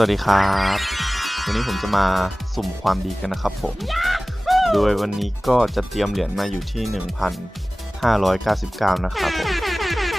วัสดีครับ วันนี้ผมจะมาสุ่มความดีกันนะครับผม โดยวันนี้ก็จะเตรียมเหรียญมาอยู่ที่ 1,599 นะครับผม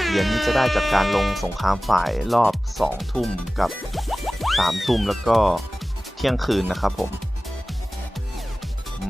เหรียญนี้จะได้จากการลงสงครามฝ่ายรอบ 2 ทุ่มกับ 3 ทุ่มแล้วก็เที่ยงคืนนะครับผม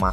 มา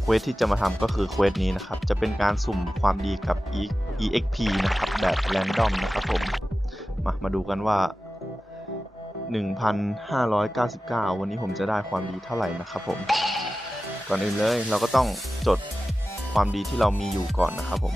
เควสที่จะมาทำก็คือเควสนี้นะครับ จะเป็นการสุ่มความดีกับ EXP นะครับ แบบ Random นะครับผม มามาดูกันว่า 1,599 วันนี้ผมจะได้ความดีเท่าไหร่นะครับผม ก่อนอื่นเลยเราก็ต้องจดความดีที่เรามีอยู่ก่อนนะครับผม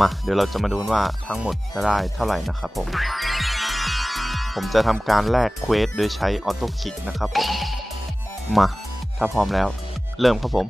มาเดี๋ยวเราจะมาดูว่าทั้งหมดจะได้เท่าไหร่นะครับผม ผมจะทำการแลกเควสโดยใช้ออโต้คลิกนะครับผม มา ถ้าพร้อมแล้ว เริ่มครับผม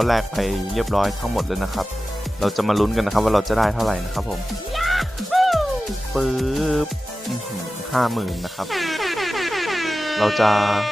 ก็แลกไปเรียบร้อยทั้งหมดเลยนะครับ เราจะมาลุ้นกันนะครับว่าเราจะได้เท่าไหร่นะครับผมปึ๊บห้าหมื่นนะครับ เราจะ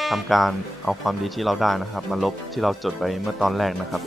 ทำการเอาความดีที่เราได้นะครับ มาลบที่เราจดไปเมื่อตอนแรกนะครับ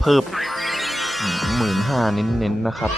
เพิ่มหมื่นห้าเน้นๆนะครับ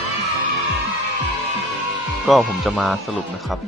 ก็ผมจะมาสรุปนะครับ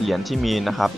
เหรียญที่มีนะครับ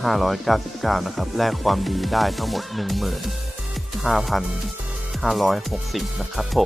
1,599นะครับแลกความดีได้ทั้งหมด 15,560นะครับผ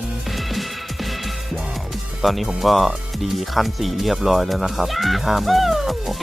มตอนนี้ผมก็ดีขั้น 4 เรียบร้อยแล้วนะครับดี50,000นะครับผม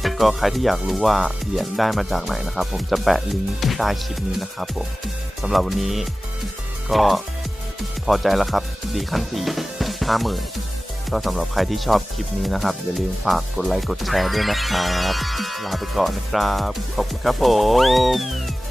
แล้วก็ใครที่อยากรู้ว่าเหรียญได้มาจากไหนนะครับ ผมจะแปะลิงก์ใต้คลิปนี้นะครับผมสำหรับวันนี้ก็พอใจแล้วครับ ดีขั้น 4 50,000 ก็สำหรับใครที่ชอบคลิปนี้นะครับ อย่าลืมฝากกดไลค์กดแชร์ด้วยนะครับ ลาไปก่อนนะครับ ขอบคุณครับผม